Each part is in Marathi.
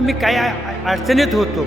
मी काय अडचणीत होतो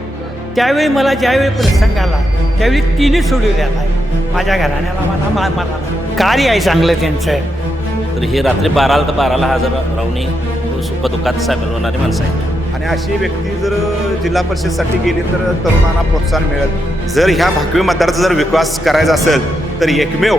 त्यावेळी मला ज्यावेळी प्रसंग आला त्यावेळी तिने सोडवलेला आहे माझ्या घराण्याला मला मा- मला कार्य आहे चांगलं त्यांचं. तर ही रात्री बाराला तर बाराला हजर राहून सुख दुःखात सामील होणारी माणसं आहेत. आणि अशी व्यक्ती जर जिल्हा परिषदसाठी गेली तर तरुणांना प्रोत्साहन मिळेल. जर ह्या भाकवी मतदाराचा जर विकास करायचा असेल तर एकमेव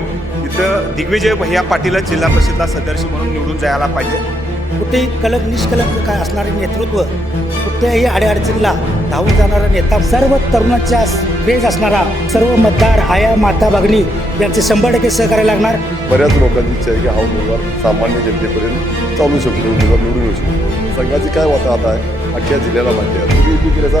तिथं दिग्विजय भैया पाटीलच जिल्हा परिषदला सदस्य म्हणून निवडून जायला पाहिजे. कुठेही कलंक निष्कलंक काय असणारे नेतृत्व कुठल्याही अडीअडचणीला धावून जाणारा नेता सर्व तरुणाच्या क्रेज असणारा सर्व मतदार आया माता भागणी यांचे शंभर टक्के सहकार्य लागणार. बऱ्याच लोकांची इच्छा आहे की हा उमेदवार सामान्य जनतेपर्यंत चालू शकतो उमेदवार निवडून येऊ शकतो. संघाची काय वाटा आता आहे? अख्ख्या जिल्ह्याला माहिती आहे. तुम्ही इथे केलं का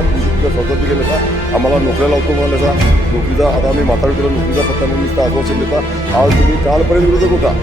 तुमच्या केलं आम्हाला नोकऱ्या लावतो मला नोकरीचा आता आम्ही म्हातारी केलं नोकरीचा पत्ता म्हणून नुसतं आश्वासन देता. आज तुम्ही कालपर्यंत विरोधक होता.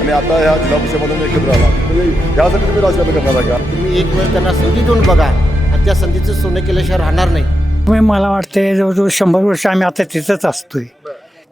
आणि आता ह्या जिल्हा परिषदेमध्ये एकत्र आला. म्हणजे यासाठी तुम्ही राजकारण करणार आहे का? तुम्ही एक वेळ त्यांना संधी देऊन बघा. आणि त्या संधीचं सोनं केल्याशिवाय राहणार नाही. मग मला वाटतं जवळजवळ शंभर वर्ष आम्ही आता तिथंच असतोय.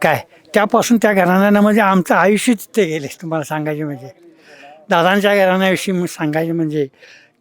काय? त्यापासून त्या घराण्यानं म्हणजे आमचं आयुष्य तिथे गेले तुम्हाला सांगायचे म्हणजे. दादांच्या घराण्याविषयी मी सांगायचे म्हणजे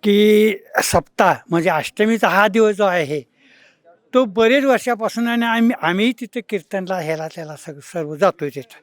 की सप्ताह म्हणजे अष्टमीचा हा दिवस जो आहे तो बरेच वर्षापासून आणि आम्ही आम्ही तिथे कीर्तनला ह्याला त्याला सग सर्व जातोय तिथं.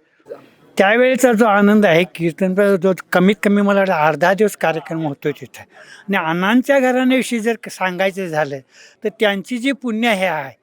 त्यावेळेचा जो आनंद आहे कीर्तनचा जो कमीत कमी मला वाटतं अर्धा दिवस कार्यक्रम होतो तिथं. आणि अण्णांच्या घराण्याविषयी जर सांगायचं झालं तर त्यांची जी पुण्य हे आहे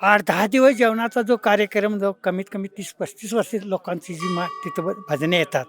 आठ दहा दिवस जेवणाचा जो कार्यक्रम जो कमीत कमी तीस पस्तीस वर्ष लोकांची जी मा तिथं भजने येतात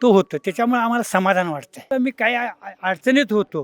तो होतो. त्याच्यामुळे आम्हाला समाधान वाटतं तर मी काय अडचणीत होतो.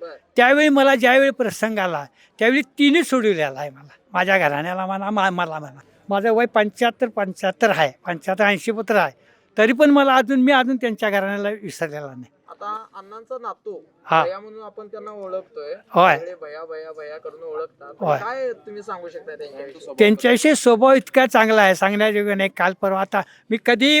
त्यावेळी मला ज्यावेळी प्रसंग आला त्यावेळी तिने सोडवलेला आहे मला. माझ्या घराण्याला मला मा मला मला माझं वय पंच्याहत्तर पंच्याहत्तर आहे. पंच्याहत्तर ऐंशी पत्र आहे. तरी पण मला अजून मी अजून त्यांच्या घराण्याला विसरलेला नाही आता अण्णांचा नातू हा. भैया म्हणून आपण त्यांना ओळखतोय होय. सगळे भैया भैया भैया करून ओळखतात होय. काय तुम्ही सांगू शकता त्यांच्याविषयी त्यांच्याशी स्वभाव इतका चांगला आहे सांगण्याजोगं नाही काल परवा आता मी कधीही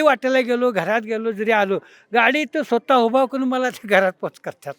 वाटेला गेलो घरात गेलो जरी आलो गाडी तर स्वतः उभा करून मला ते घरात पोच करतात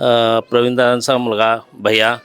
अ, प्रवीणदादांचा मुलगा भैया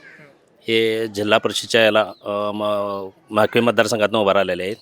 हे जिल्हा परिषदच्या याला अ, म- माकवी मतदारसंघातून उभा राहिलेले आहेत.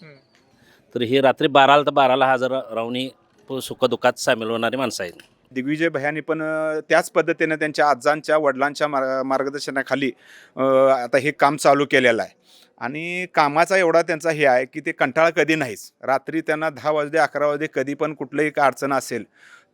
तर ही रात्री बाराला तर बाराला हजर राहून सुखदुःखात सामील होणारी माणसं आहेत. दिग्विजय भयानी पण त्याच पद्धतीने त्यांच्या आजांच्या वडिलांच्या मार्ग मार्गदर्शनाखाली आता हे काम चालू केलेलं आहे. आणि कामाचा एवढा त्यांचा हे आहे की ते कंटाळा कधी नाहीच. रात्री त्यांना दहा वाजले अकरा वाजले कधी पण कुठलंही का अडचण असेल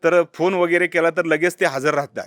तर फोन वगैरे केला तर लगेच ते हजर राहतात.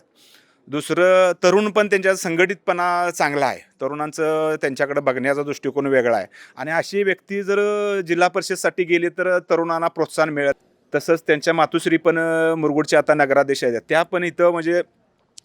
दुसरं तरुण पण त्यांच्या संघटितपणा चांगला आहे. तरुणांचं त्यांच्याकडे बघण्याचा दृष्टिकोन वेगळा आहे. आणि अशी व्यक्ती जर जिल्हा परिषदसाठी गेली तर तरुणांना प्रोत्साहन मिळत तसंच त्यांच्या मातुश्री पण मुरगुडच्या आता नगराध्यक्ष आहेत. त्या पण इथं म्हणजे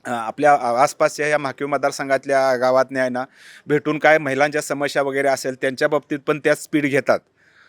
आपल्या आसपासच्या या महाकिव मतदारसंघातल्या गावात न्याय ना भेटून काय महिलांच्या समस्या वगैरे असेल त्यांच्या बाबतीत पण त्या स्पीड घेतात.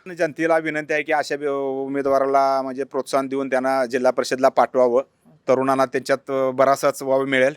जनतेला विनंती आहे की अशा उमेदवाराला म्हणजे प्रोत्साहन देऊन त्यांना जिल्हा परिषदला पाठवावं. तरुणांना त्यांच्यात बरासाच वाव मिळेल.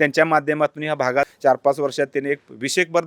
त्यांच्या माध्यमातून ह्या भागात चार पाच वर्षात त्यांनी एक विषेकभर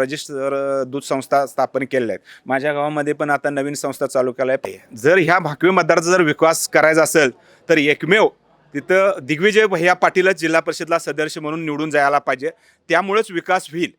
रजिस्टर दूध संस्था स्थापन केलेल्या आहेत. माझ्या गावामध्ये पण आता नवीन संस्था चालू केल्या आहे जर ह्या भाकवी मतदाराचा जर विकास करायचा असेल तर एकमेव तिथं दिग्विजय भैया पाटीलच जिल्हा परिषदला सदस्य म्हणून निवडून जायला पाहिजे. त्यामुळेच विकास होईल.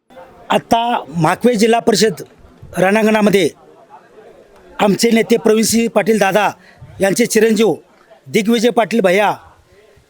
आता माकवे जिल्हा परिषद रणांगणामध्ये आमचे नेते प्रवीणसिंह पाटील दादा यांचे चिरंजीव दिग्विजय पाटील भैया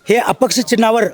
हे अपक्ष चिन्हावर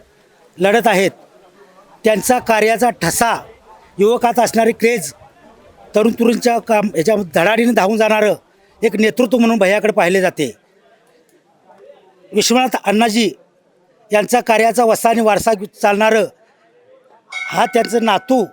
लढत आहेत. त्यांचा कार्याचा ठसा युवकात असणारी क्रेज तरुण तरुणच्या काम ह्याच्या धडाडीने धावून जाणारं एक नेतृत्व म्हणून भैयाकडे पाहिले जाते. विश्वनाथ अण्णाजी यांचा कार्याचा वसा आणि वारसा चालणारं हा त्यांचं नातू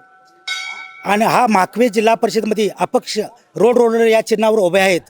आणि हा माकवे जिल्हा परिषदमध्ये अपक्ष रोड रोलर या चिन्हावर उभे आहेत.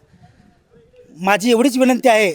माझी एवढीच विनंती आहे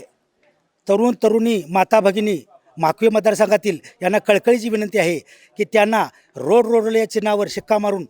तरुण तरुणी माता भगिनी माकवे मतदारसंघातील यांना कळकळीची विनंती आहे की त्यांना रोड रोडला या चिन्हावर शिक्का मारून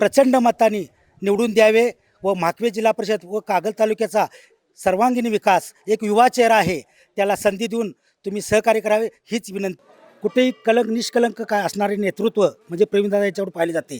प्रचंड मताने निवडून द्यावे व माकवे जिल्हा परिषद व कागल तालुक्याचा सर्वांगीण विकास एक युवा चेहरा आहे त्याला संधी देऊन तुम्ही सहकार्य करावे हीच विनंती. कुठेही कलंक निष्कलंक काय असणारे नेतृत्व म्हणजे प्रवीणदादा याच्यावर पाहिले जाते.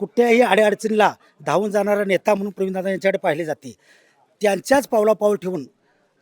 कुठल्याही अडीअडचणीला धावून जाणारा नेता म्हणून प्रवीणदादा यांच्याकडे पाहिले जाते. त्यांच्याच पावला पाऊल ठेवून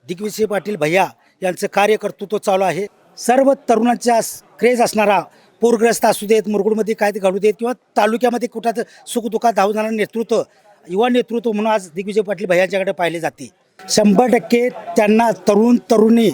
दिग्विजय पाटील भैया यांचं कार्यकर्तृत्व चालू आहे. सर्व तरुणांच्या क्रेज असणारा पूरग्रस्त असू देत मुरगुडमध्ये काय ते घडू देत किंवा तालुक्यामध्ये कुठं सुखदुःखात धावून जाणारं नेतृत्व युवा नेतृत्व म्हणून आज दिग्विजय पाटील भैयांच्याकडे पाहिले जाते. शंभर टक्के त्यांना तरुण तरुणी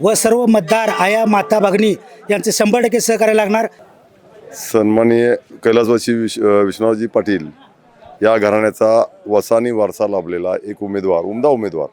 व सर्व मतदार आया माता भागणी यांचे शंभर टक्के सहकार्य लागणार. सन्माननीय कैलासवासी विश विश्वनाथजी पाटील या घराण्याचा वसानी वारसा लाभलेला एक उमेदवार उमदा उमेदवार.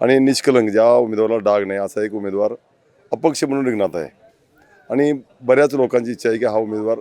आणि निष्कलंक ज्या उमेदवाराला डाग नाही असा एक उमेदवार अपक्ष म्हणून रिंगणात आहे. आणि बऱ्याच लोकांची इच्छा आहे की हा उमेदवार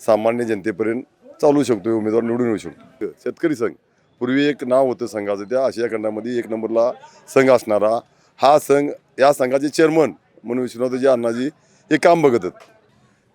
सामान्य जनतेपर्यंत चालू शकतो उमेदवार निवडून येऊ शकतो शेतकरी संघ पूर्वी एक नाव होतं संघाचं त्या आशिया खंडामध्ये एक नंबरला संघ असणारा हा संघ या संघाचे चेअरमन म्हणून विश्वनाथजी अण्णाजी हे काम बघत आहेत.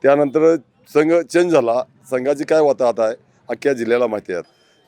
त्यानंतर संघ चेंज झाला. संघाची काय वाताहत आहे अख्ख्या जिल्ह्याला माहिती आहे.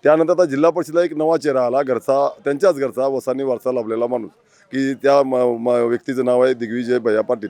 त्यानंतर आता जिल्हा परिषदला एक नवा चेहरा आला घरचा त्यांच्याच घरचा वसानी वारसा लाभलेला माणूस की त्या म म व्यक्तीचं नाव आहे दिग्विजय भैया पाटील.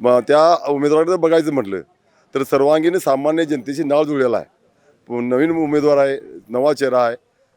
मग त्या उमेदवाराकडे बघायचं म्हटलं तर सर्वांगीण सामान्य जनतेशी नाव जुळलेला आहे. नवीन उमेदवार आहे नवा चेहरा आहे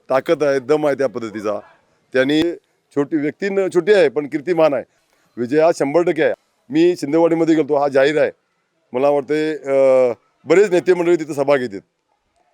ताकद आहे दम आहे त्या पद्धतीचा. त्यांनी छोटी व्यक्ती छोटी आहे पण कीर्तिमान आहे. विजय हा शंभर टक्के आहे. मी शिंदेवाडीमध्ये गेलो हा जाहीर आहे. मला वाटते बरेच नेते मंडळी तिथं सभा घेतात.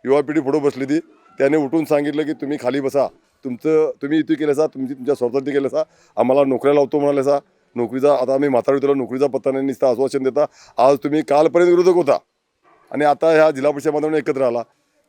युवा पिढी पुढं बसली ती. त्याने उठून सांगितलं की तुम्ही खाली बसा. तुमचं तुम्ही इथे केलं असा तुमची तुमच्या स्वतःची केलं असा आम्हाला नोकऱ्या लावतो म्हणाले असा नोकरीचा आता आम्ही म्हातारी तुला नोकरीचा पत्ता नाही नुसतं आश्वासन देता. आज तुम्ही कालपर्यंत विरोधक होता. आणि आता ह्या जिल्हा परिषद एकत्र आला.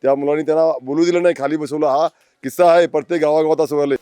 त्या मुलांनी त्यांना बोलू दिलं नाही खाली बसवलं. हा किस्सा आहे प्रत्येक गावागावात असं व्हायला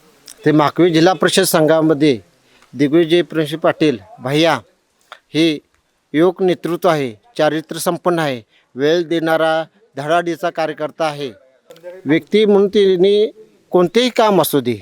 ते माकवी जिल्हा परिषद संघामध्ये दिग्विजय प्रश पाटील भैया हे योग नेतृत्व आहे चारित्र्य संपन्न आहे. वेळ देणारा धडाडीचा कार्यकर्ता आहे. व्यक्ती म्हणून तिने कोणतेही काम असू दे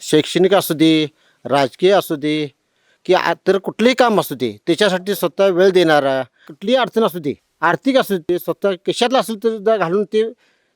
शैक्षणिक असू दे राजकीय असू दे की तर कुठलेही काम असू दे त्याच्यासाठी स्वतः वेळ देणारा कुठलीही अडचण असू दे आर्थिक असू दे स्वतः कशातला असेल तर सुद्धा घालून ते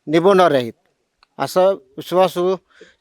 निभवणारे आहेत. असा विश्वासू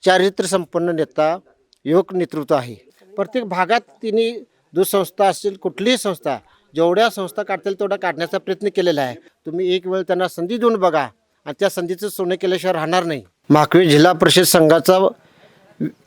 चारित्र्य संपन्न नेता योग नेतृत्व आहे. प्रत्येक भागात तिने दुसंस्था असेल कुठलीही संस्था जेवढ्या संस्था काढतील तेवढा काढण्याचा प्रयत्न केलेला आहे. तुम्ही एक वेळ त्यांना संधी देऊन बघा. आणि त्या संधीचं सोने केल्याशिवाय राहणार नाही. माकवी जिल्हा परिषद संघाचा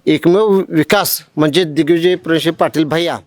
एकमेव विकास म्हणजे दिग्विजय प्रणशी पाटील भैया.